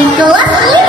Nicholas